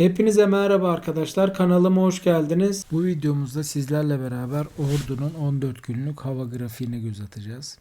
Hepinize merhaba arkadaşlar. Kanalıma hoş geldiniz. Bu videomuzda sizlerle beraber Ordu'nun 14 günlük hava grafiğine göz atacağız.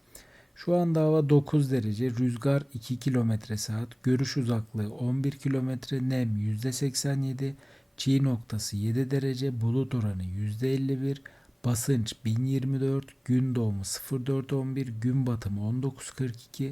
Şu anda hava 9 derece, rüzgar 2 km saat, görüş uzaklığı 11 km, nem %87, çiğ noktası 7 derece, bulut oranı %51, basınç 1024, gün doğumu 0411, gün batımı 1942,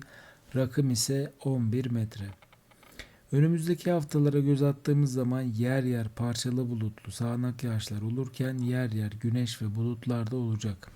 rakım ise 11 metre. Önümüzdeki haftalara göz attığımız zaman yer yer parçalı bulutlu sağanak yağışlar olurken yer yer güneş ve bulutlar da olacak.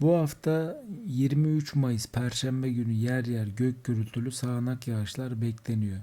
Bu hafta 23 Mayıs Perşembe günü yer yer gök gürültülü sağanak yağışlar bekleniyor.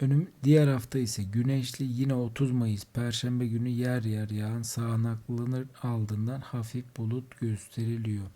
Önüm diğer hafta ise güneşli yine 30 Mayıs Perşembe günü yer yer yağan sağanaklığın ardından hafif bulut gösteriliyor.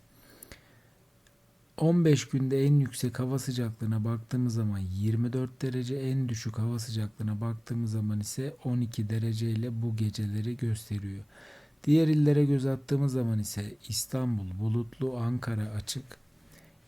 15 günde en yüksek hava sıcaklığına baktığımız zaman 24 derece, en düşük hava sıcaklığına baktığımız zaman ise 12 derece ile bu geceleri gösteriyor. Diğer illere göz attığımız zaman ise İstanbul bulutlu, Ankara açık,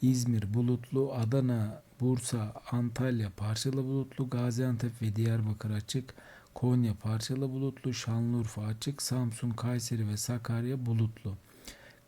İzmir bulutlu, Adana, Bursa, Antalya parçalı bulutlu, Gaziantep ve Diyarbakır açık, Konya parçalı bulutlu, Şanlıurfa açık, Samsun, Kayseri ve Sakarya bulutlu.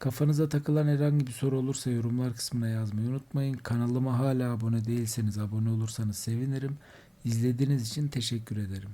Kafanıza takılan herhangi bir soru olursa yorumlar kısmına yazmayı unutmayın. Kanalıma hala abone değilseniz abone olursanız sevinirim. İzlediğiniz için teşekkür ederim.